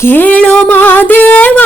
ಕೇಳೋ ಮಾದೇವ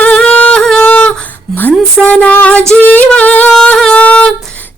ಮನ್ಸನ ಜೀವ,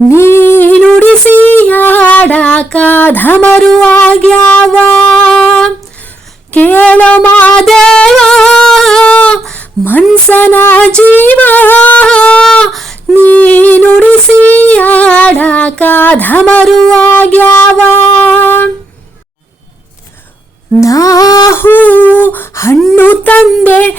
ನೀನುಡಿಸಿ ಧಮರು ಆಗ್ಯಾವ. ಕೇಳೋ ಮಾದೇವ ಮನ್ಸನ ಜೀವ, ನೀನುಡಿಸಿ ಧಮರು ಆಗ್ಯಾವ. ನಾಹು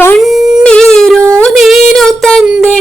ಕಣ್ಣೀರು ನೀನು ತಂದೆ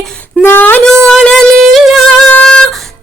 ನಾನು ಅಳಲಿಲ್ಲ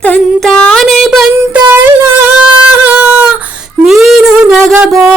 ತಂತಾನೆ ಬಂತಲ್ಲ ನೀನು ನಗಬೋದ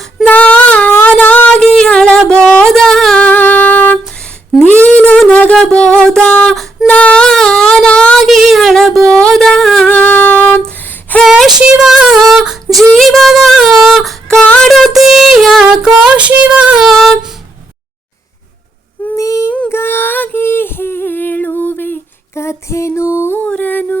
ನೂರನು.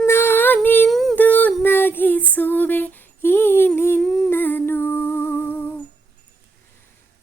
ನಾನಿಂದು ನಗಿಸುವೆ ಈ ನಿನ್ನನು.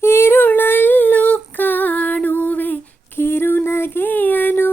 ಇರುಳಲ್ಲೂ ಕಾಣುವೆ ಕಿರುನಗೆಯನು.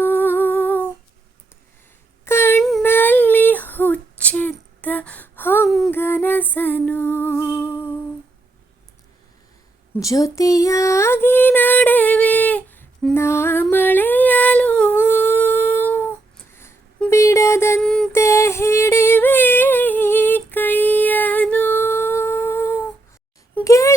ಕಣ್ಣಲ್ಲಿ ಹುಚ್ಚೆತ್ತ ಹೊಂಗನಸನು. ಜೊತೆಯಾಗಿ ನಡೆವೆ ನಾ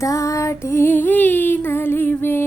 ದಾಟಿ ನಲಿವೆ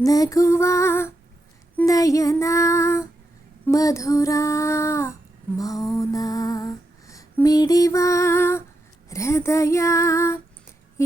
ನಗುವ ನಯನ ಮಧುರ ಮೌನ ಮಿಡಿವ ಹೃದಯ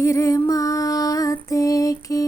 ಇರೆ ಮಾತೇಕೆ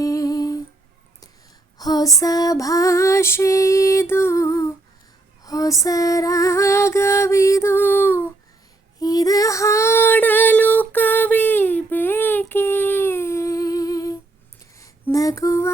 ಹೊಸ ಭಾಷೆ ಇದು ಹೊಸ ನಗುವ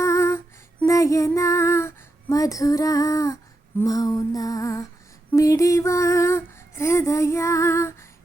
ನಯನ ಮಧುರ ಮೌನ ಮಿಡಿವ ಹೃದಯ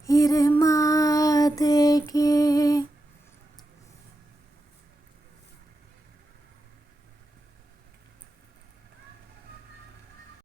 ಹಿರೆ ಮಾತೆಗೆ